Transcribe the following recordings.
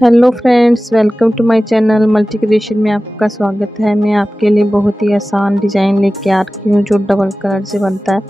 Hello friends, welcome to my channel multi creation में आपका स्वागत है। मैं आपके लिए बहुत ही आसान डिज़ाइन लेके आ रही हूँ जो डबल कलर से बनता है।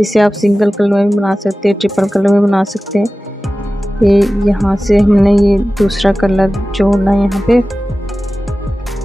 इसे आप सिंगल कलर में भी बना सकते हैं, ट्रिपल कलर में बना सकते हैं। ये यहाँ से हमने ये दूसरा कलर जोड़ना है यहाँ पे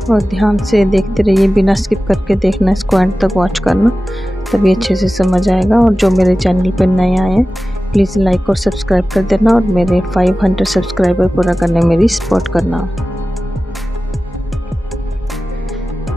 और ध्यान से देखते रहिए, बिना स्किप करके देखना, इसको एंड तक वॉच करना, तभी अच्छे से समझ आएगा। और जो मेरे चैनल पर नए आए हैं प्लीज़ लाइक और सब्सक्राइब कर देना और मेरे 500 सब्सक्राइबर पूरा करने मेरी सपोर्ट करना।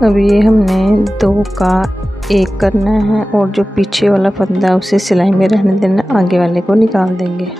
अब ये हमने दो का एक करना है और जो पीछे वाला फंदा है, उसे सिलाई में रहने देना, आगे वाले को निकाल देंगे।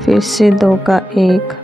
फिर से दो का एक।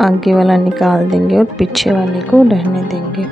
आगे वाला निकाल देंगे और पीछे वाले को रहने देंगे।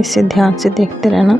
इसे ध्यान से देखते रहना।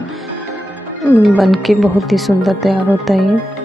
बन के बहुत ही सुंदर तैयार होता है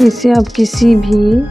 इसे आप किसी भी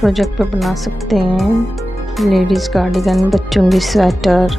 प्रोजेक्ट पे बना सकते हैं। लेडीज़ कार्डिगन बच्चों की स्वेटर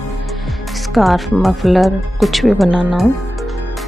स्कार्फ मफलर कुछ भी बनाना हो।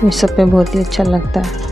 ये सब पे बहुत ही अच्छा लगता है।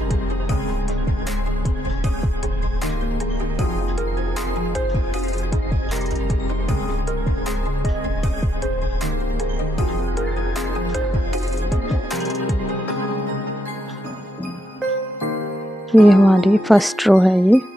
ये हमारी फ़र्स्ट रो है ये।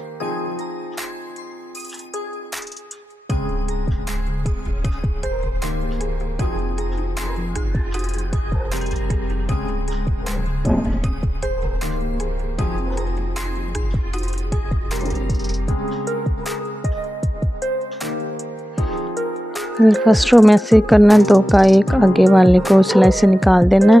फ़र्स्ट रो में से करना, दो का एक, आगे वाले को सिलाई से निकाल देना है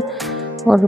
और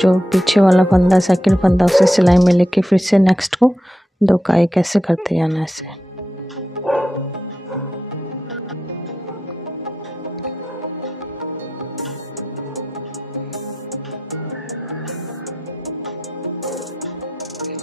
जो पीछे वाला फंदा सेकंड फंदा उसे सिलाई में लेके फिर से नेक्स्ट को दो का एक ऐसे करते जाना ऐसे।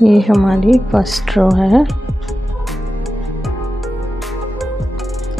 ये हमारी फ़र्स्ट रो है।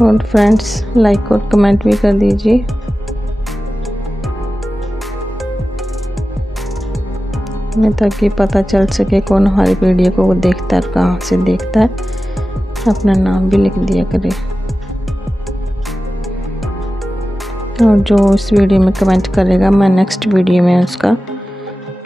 और फ्रेंड्स लाइक और कमेंट भी कर दीजिए। ताकि पता चल सके कौन हमारी वीडियो को वो देखता है कहाँ से देखता है। अपना नाम भी लिख दिया करे। और जो इस वीडियो में कमेंट करेगा, मैं नेक्स्ट वीडियो में उसका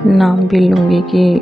नाम भी लूँगी कि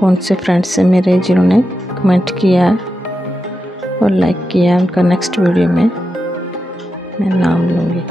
कौन से फ्रेंड्स से मेरे जिन्होंने कमेंट किया है। और लाइक किया उनका नेक्स्ट वीडियो में। मैं नाम लूँगी।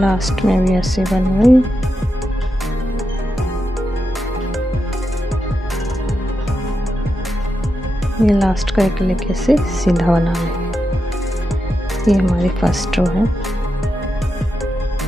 लास्ट में भी ऐसे बन गई। ये लास्ट का एक लेके से सीधा बना लेंगे ये हमारी फ़र्स्ट रो है।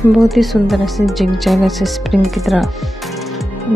बहुत ही सुंदर ऐसे जिग जैग ऐसे स्प्रिंग की तरह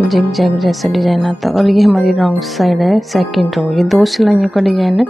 जिग जैग जैसा डिज़ाइन आता और ये हमारी रॉन्ग साइड है सेकंड रो ये दो सिलाइयों का डिज़ाइन है।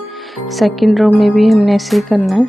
सेकंड रो में भी हमने ऐसे ही करना है।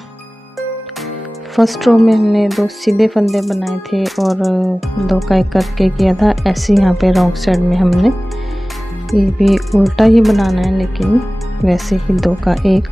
फ़र्स्ट रो में हमने दो सीधे फंदे बनाए थे और दो का एक करके किया था। ऐसे यहाँ पे रॉन्ग साइड में हमने ये भी उल्टा ही बनाना है, लेकिन वैसे ही दो का एक।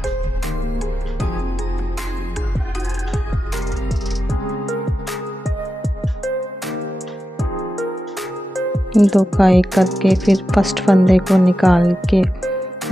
दो का एक करके फिर फ़र्स्ट फंदे को निकाल के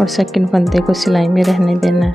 और सेकंड फंदे को सिलाई में रहने देना है।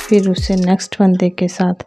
फिर उसे नेक्स्ट फंदे के साथ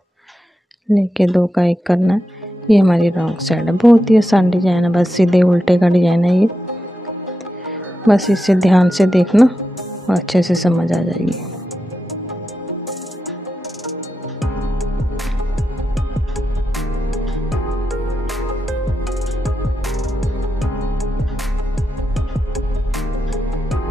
लेके दो का एक करना है। ये हमारी रॉन्ग साइड है। बहुत ही आसान डिज़ाइन है। बस सीधे उल्टे का डिज़ाइन है ये। बस इसे ध्यान से देखना। अच्छे से समझ आ जाएगी।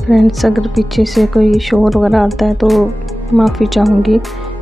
फ्रेंड्स अगर पीछे से कोई शोर वगैरह आता है तो माफ़ी चाहूँगी।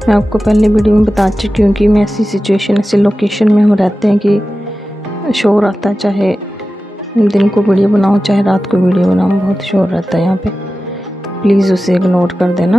मैं आपको पहले वीडियो में बता चुकी हूँ कि मैं ऐसी सिचुएशन ऐसी लोकेशन में हम रहते हैं कि शोर आता है, चाहे दिन को वीडियो बनाऊँ, चाहे रात को वीडियो बनाऊँ, बहुत शोर रहता है यहाँ पे। प्लीज़ उसे इग्नोर कर देना।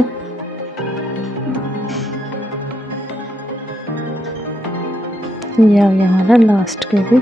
ये आ गया हमारा लास्ट के भी।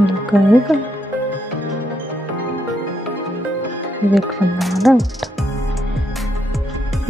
लगाएगा एक फंदा हमारा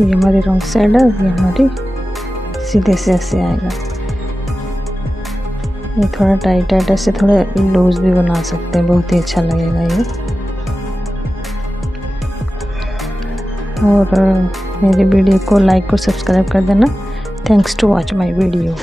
ये हमारी रॉन्ग साइड है, ये हमारी सीधे से ऐसे आएगा। ये थोड़ा टाइट टाइट ऐसे थोड़ा लूज भी बना सकते हैं, बहुत ही अच्छा लगेगा ये। और, मेरी वीडियो को लाइक और सब्सक्राइब कर देना। Thanks to watch my video